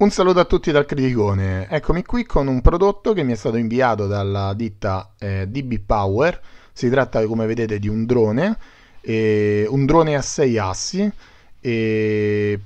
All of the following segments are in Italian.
Un saluto a tutti dal Criticone, eccomi qui con un prodotto che mi è stato inviato dalla ditta eh, DB Power, si tratta come vedete di un drone, eh, un drone a 6 assi, e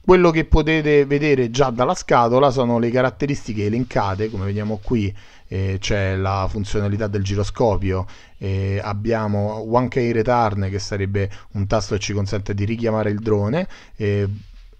quello che potete vedere già dalla scatola sono le caratteristiche elencate, come vediamo qui eh, c'è la funzionalità del giroscopio, eh, abbiamo 1K Return che sarebbe un tasto che ci consente di richiamare il drone, eh,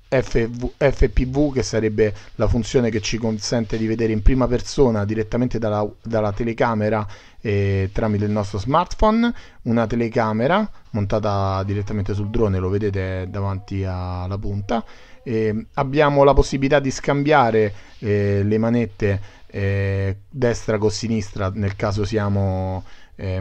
FV, FPV che sarebbe la funzione che ci consente di vedere in prima persona direttamente dalla, dalla telecamera eh, tramite il nostro smartphone una telecamera montata direttamente sul drone lo vedete davanti alla punta. Eh, abbiamo la possibilità di scambiare eh, le manette eh, destra con sinistra nel caso siamo eh,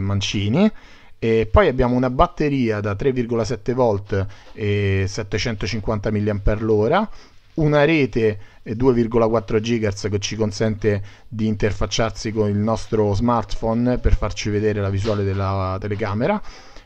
mancini e poi abbiamo una batteria da 3,7 volt e 750 mAh, una rete 2,4 GHz che ci consente di interfacciarsi con il nostro smartphone per farci vedere la visuale della telecamera,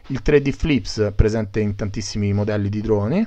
il 3D Flips presente in tantissimi modelli di droni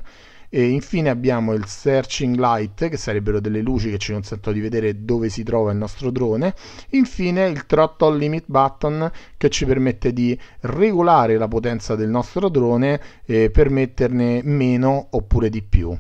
e infine abbiamo il searching light che sarebbero delle luci che ci consentono di vedere dove si trova il nostro drone. Infine il throttle limit button che ci permette di regolare la potenza del nostro drone e per metterne meno oppure di più.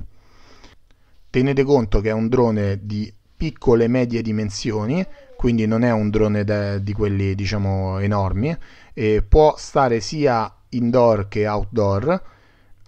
Tenete conto che è un drone di piccole medie dimensioni quindi non è un drone de, di quelli diciamo enormi e può stare sia indoor che outdoor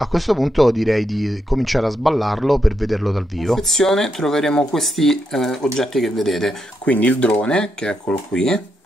a questo punto direi di cominciare a sballarlo per vederlo dal vivo. In confezione troveremo questi eh, oggetti che vedete, quindi il drone, che è eccolo qui,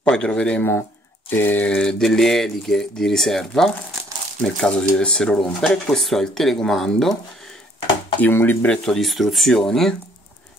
poi troveremo eh, delle eliche di riserva, nel caso si dovessero rompere, questo è il telecomando, un libretto di istruzioni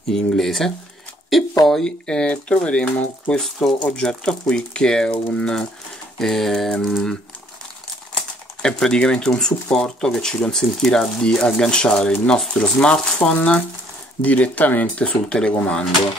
in inglese, e poi eh, troveremo questo oggetto qui che è un... Ehm, è praticamente un supporto che ci consentirà di agganciare il nostro smartphone direttamente sul telecomando.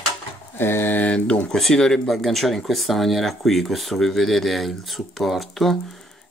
Eh, dunque si dovrebbe agganciare in questa maniera qui questo che vedete è il supporto.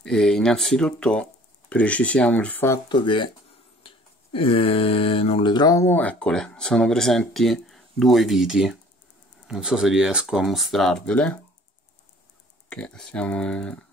E innanzitutto precisiamo il fatto che eh, non le trovo. Eccole sono presenti due viti. Non so se riesco a mostrarvele. Che siamo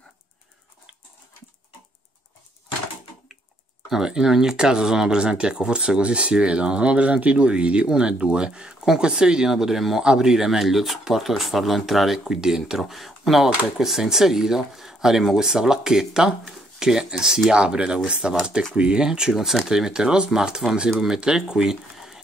Vabbè, in ogni caso sono presenti, ecco, forse così si vedono, sono presenti due viti, uno e due. Con questi viti noi potremmo aprire meglio il supporto per farlo entrare qui dentro. Una volta che questo è inserito, avremo questa placchetta che si apre da questa parte qui, ci consente di mettere lo smartphone, si può mettere qui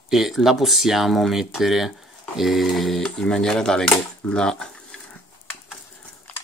e la possiamo mettere eh, in maniera tale che la,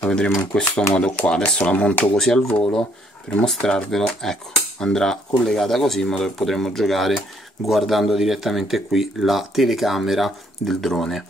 la vedremo in questo modo qua. Adesso la monto così al volo per mostrarvelo, ecco andrà collegata così in modo che potremo giocare guardando direttamente qui la telecamera del drone.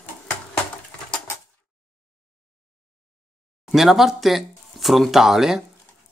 Nella parte frontale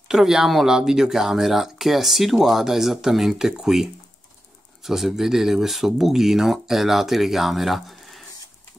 troviamo la videocamera che è situata esattamente qui. Non so se vedete questo buchino è la telecamera.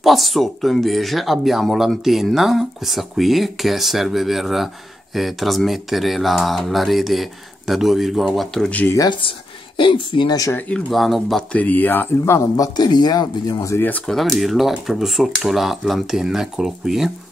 Qua sotto invece abbiamo l'antenna questa qui che serve per eh, trasmettere la, la rete da 2,4 GHz e infine c'è il vano batteria. Il vano batteria vediamo se riesco ad aprirlo è proprio sotto l'antenna la, eccolo qui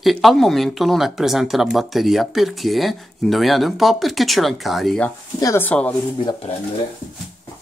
e al momento non è presente la batteria. Perché? Indovinate un po' perché ce l'ho in carica. E adesso la vado subito a prendere.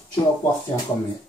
Ce l'ho qua a fianco a me.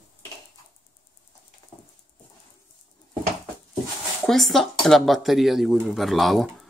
Questa è la batteria di cui vi parlavo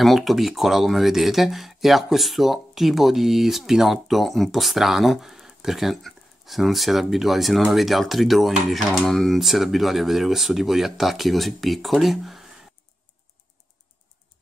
è molto piccola come vedete e ha questo tipo di spinotto un po' strano perché se non siete abituati, se non avete altri droni diciamo non siete abituati a vedere questo tipo di attacchi così piccoli.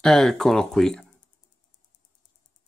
Eccolo qui.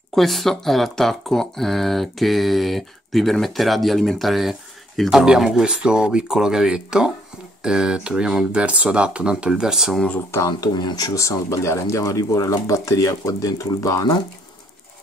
Questo è l'attacco eh, che vi permetterà di alimentare il drone. Abbiamo questo piccolo cavetto eh, troviamo il verso adatto tanto il verso è uno soltanto quindi non ci possiamo sbagliare. Andiamo a riporre la batteria qua dentro il vano.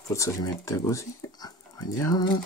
Forse si mette così. Vediamo.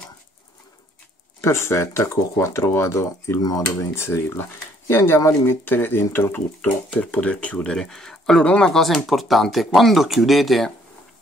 Perfetto ecco qua ho trovato il modo per inserirla. E andiamo a rimettere dentro tutto per poter chiudere. Allora una cosa importante quando chiudete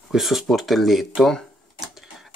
questo sportelletto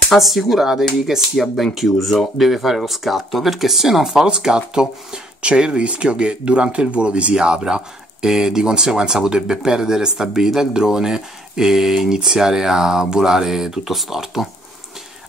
assicuratevi che sia ben chiuso, deve fare lo scatto, perché se non fa lo scatto c'è il rischio che durante il volo vi si apra e di conseguenza potrebbe perdere stabilità il drone e iniziare a volare tutto storto.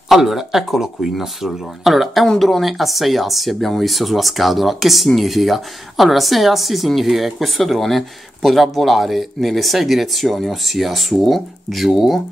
Allora, eccolo qui il nostro drone. Allora, è un drone a 6 assi, abbiamo visto sulla scatola. Che significa? Allora, 6 assi significa che questo drone potrà volare nelle 6 direzioni, ossia su, giù,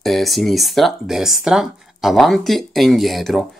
eh, sinistra, destra, avanti e indietro.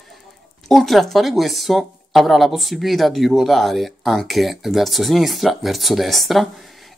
Oltre a fare questo, avrà la possibilità di ruotare anche verso sinistra, verso destra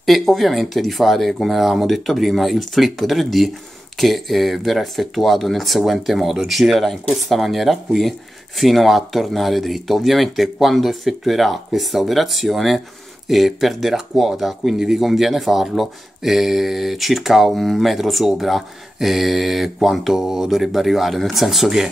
e ovviamente di fare, come avevamo detto prima, il flip 3D che eh, verrà effettuato nel seguente modo. Girerà in questa maniera qui fino a tornare dritto. Ovviamente quando effettuerà questa operazione eh, perderà quota quindi vi conviene farlo eh, circa un metro sopra eh, quanto dovrebbe arrivare nel senso che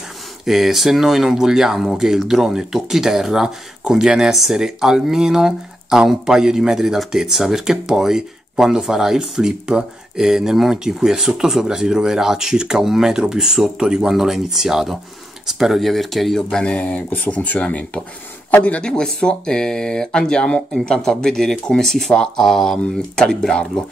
eh, se noi non vogliamo che il drone tocchi terra conviene essere almeno a un paio di metri d'altezza perché poi quando farà il flip eh, nel momento in cui è sottosopra si troverà a circa un metro più sotto di quando l'ha iniziato. Spero di aver chiarito bene questo funzionamento. Al di là di questo eh, andiamo intanto a vedere come si fa a um, calibrarlo.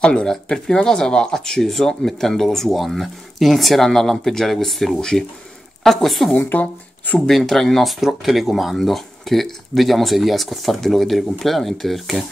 Allora per prima cosa va acceso mettendolo su on. Inizieranno a lampeggiare queste luci a questo punto subentra il nostro telecomando che vediamo se riesco a farvelo vedere completamente perché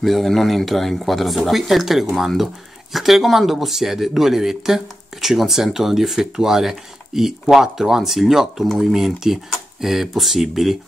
vedo che non entra in inquadratura qui è il telecomando. Il telecomando possiede due levette che ci consentono di effettuare i 4 anzi gli 8 movimenti eh, possibili.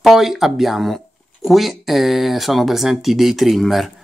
Poi abbiamo qui eh, sono presenti dei trimmer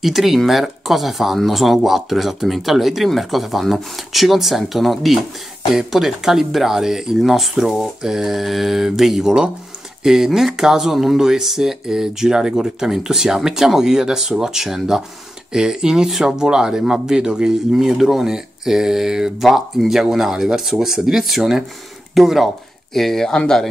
i trimmer cosa fanno? Sono quattro esattamente. Allora, i trimmer cosa fanno? Ci consentono di eh, poter calibrare il nostro eh, velivolo e nel caso non dovesse eh, girare correttamente ossia mettiamo che io adesso lo accenda eh, inizio a volare ma vedo che il mio drone eh, va in diagonale verso questa direzione dovrò eh, andare a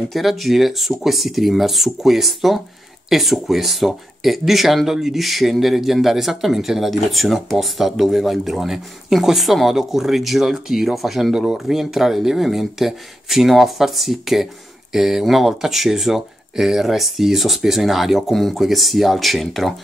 interagire su questi trimmer su questo e su questo e dicendogli di scendere e di andare esattamente nella direzione opposta dove va il drone in questo modo correggerò il tiro facendolo rientrare lievemente fino a far sì che eh, una volta acceso eh, resti sospeso in aria o comunque che sia al centro.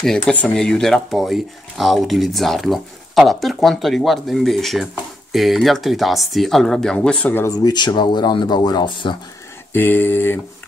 Eh, questo mi aiuterà poi a utilizzarlo. Allora, per quanto riguarda invece eh, gli altri tasti, allora abbiamo questo che è lo switch power on power off.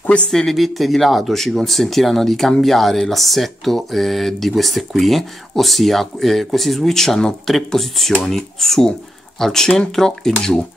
Queste levette di lato ci consentiranno di cambiare l'assetto eh, di queste qui, ossia eh, questi switch hanno tre posizioni su, al centro e giù.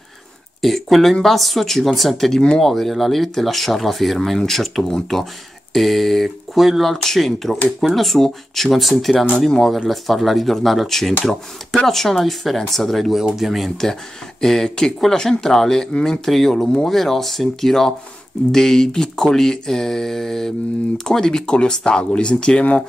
E quello in basso ci consente di muovere la levetta e lasciarla ferma in un certo punto. E quello al centro e quello su ci consentiranno di muoverla e farla ritornare al centro. Però c'è una differenza tra i due ovviamente eh, che quella centrale mentre io lo muoverò sentirò dei piccoli eh, come dei piccoli ostacoli sentiremo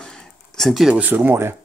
sentite questo rumore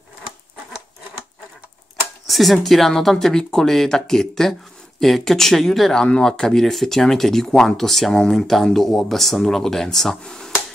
si sentiranno tante piccole tacchette eh, che ci aiuteranno a capire effettivamente di quanto stiamo aumentando o abbassando la potenza.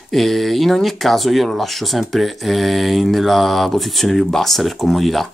Eh, in ogni caso io lo lascio sempre eh, nella posizione più bassa per comodità.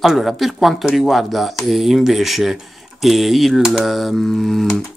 allora, per quanto riguarda eh, invece eh, il... Um,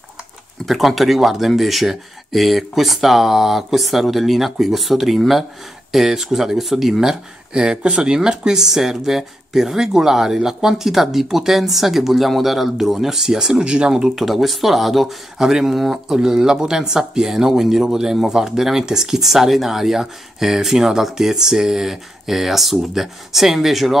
per quanto riguarda invece eh, questa, questa rotellina qui, questo trimmer, eh, scusate, questo dimmer, eh, questo dimmer qui serve per regolare la quantità di potenza che vogliamo dare al drone, ossia se lo giriamo tutto da questo lato avremo la potenza a pieno, quindi lo potremmo far veramente schizzare in aria eh, fino ad altezze eh, assurde. Se invece lo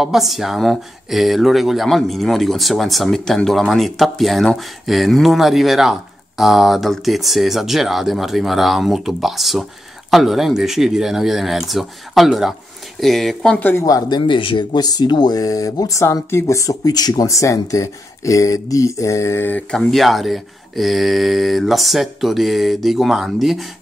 abbassiamo eh, lo regoliamo al minimo, di conseguenza mettendo la manetta a pieno eh, non arriverà ad altezze esagerate ma rimarrà molto basso. Allora invece io direi una via di mezzo. Allora eh, quanto riguarda invece questi due pulsanti questo qui ci consente eh, di eh, cambiare eh, l'assetto de dei comandi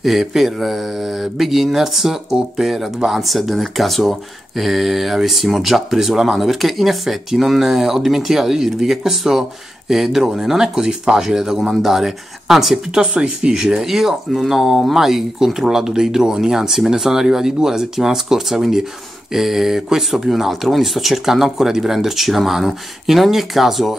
eh, per eh, beginners o per advanced nel caso avessimo già preso la mano perché in effetti non ho dimenticato di dirvi che questo drone non è così facile da comandare, anzi è piuttosto difficile. Io non ho mai controllato dei droni, anzi me ne sono arrivati due la settimana scorsa, quindi eh, questo più un altro, quindi sto cercando ancora di prenderci la mano. In ogni caso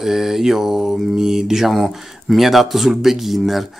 eh, io mi, diciamo, mi adatto sul beginner.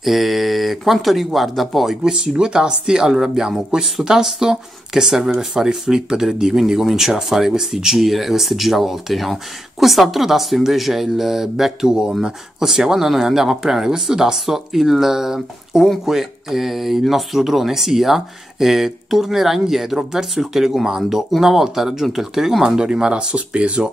E quanto riguarda poi questi due tasti, allora abbiamo questo tasto che serve per fare il flip 3D, quindi cominciare a fare questi giri, queste giravolte, diciamo. Quest'altro tasto invece è il back to home, ossia quando noi andiamo a premere questo tasto, il, ovunque eh, il nostro drone sia, eh, tornerà indietro verso il telecomando. Una volta raggiunto il telecomando rimarrà sospeso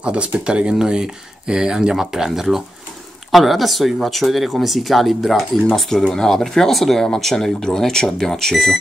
ad aspettare che noi eh, andiamo a prenderlo. Allora, adesso vi faccio vedere come si calibra il nostro drone. Allora, per prima cosa dovevamo accendere il drone e ce l'abbiamo acceso.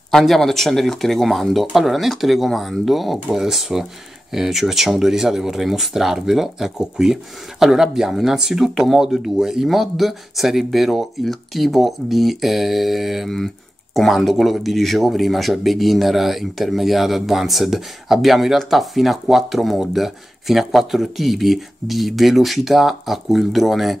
Andiamo ad accendere il telecomando. Allora, nel telecomando, adesso eh, ci facciamo due risate, vorrei mostrarvelo, ecco qui. Allora, abbiamo innanzitutto mod 2. I mod sarebbero il tipo di... Eh, comando, quello che vi dicevo prima, cioè beginner, intermediato, advanced, abbiamo in realtà fino a 4 mod, fino a 4 tipi di velocità a cui il drone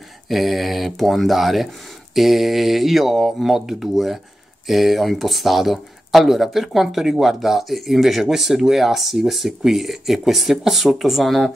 eh, può andare e io ho mod 2 eh, ho impostato. Allora, per quanto riguarda invece queste due assi, queste qui e queste qua sotto sono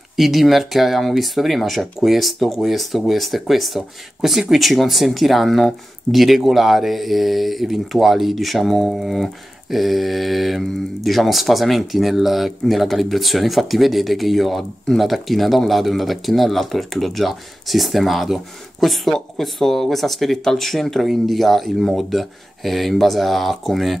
i dimmer che avevamo visto prima, cioè questo, questo, questo e questo. Questi qui ci consentiranno di regolare eh, eventuali, diciamo, eh, diciamo sfasamenti nel, nella calibrazione. Infatti vedete che io ho una tacchina da un lato e una tacchina dall'altro perché l'ho già sistemato. Questo, questo, questa sferetta al centro indica il mod, eh, in base a come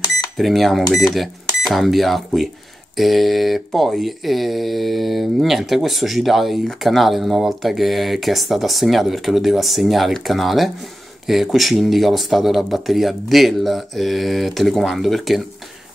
premiamo, vedete, cambia qui. E poi e, niente, questo ci dà il canale una volta che, che, è stato assegnato perché lo deve assegnare il canale. E qui ci indica lo stato della batteria del eh, telecomando perché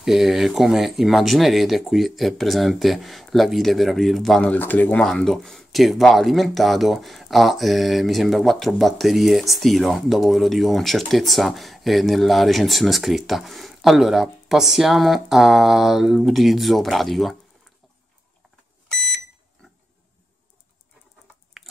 eh, come immaginerete qui è presente la vite per aprire il vano del telecomando che va alimentato a eh, mi sembra 4 batterie stilo dopo ve lo dico con certezza eh, nella recensione scritta allora, passiamo all'utilizzo pratico.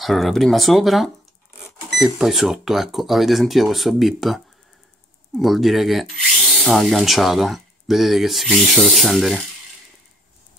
Allora, prima sopra e poi sotto, ecco, avete sentito questo beep? Vuol dire che ha agganciato. Vedete che si comincia ad accendere?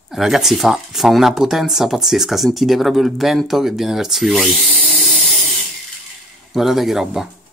Ragazzi, fa, fa una potenza pazzesca, sentite proprio il vento che viene verso di voi. Guardate che roba.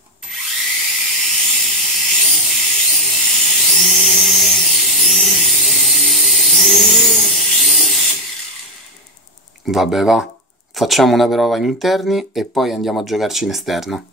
Vabbè, va. Facciamo una prova in interni e poi andiamo a giocarci in esterno.